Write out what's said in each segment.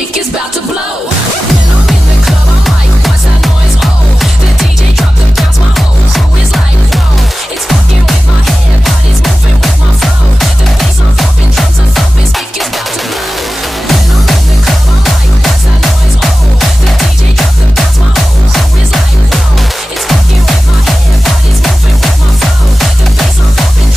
topic is about to blow.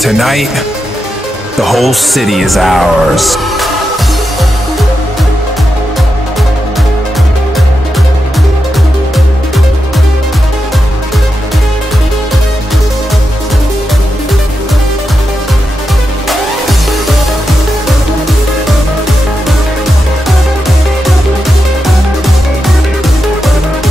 Tonight, the whole city is ours.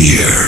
year.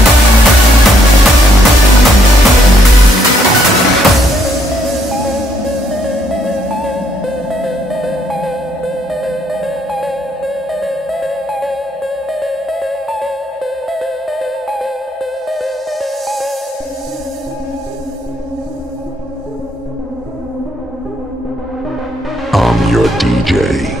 day.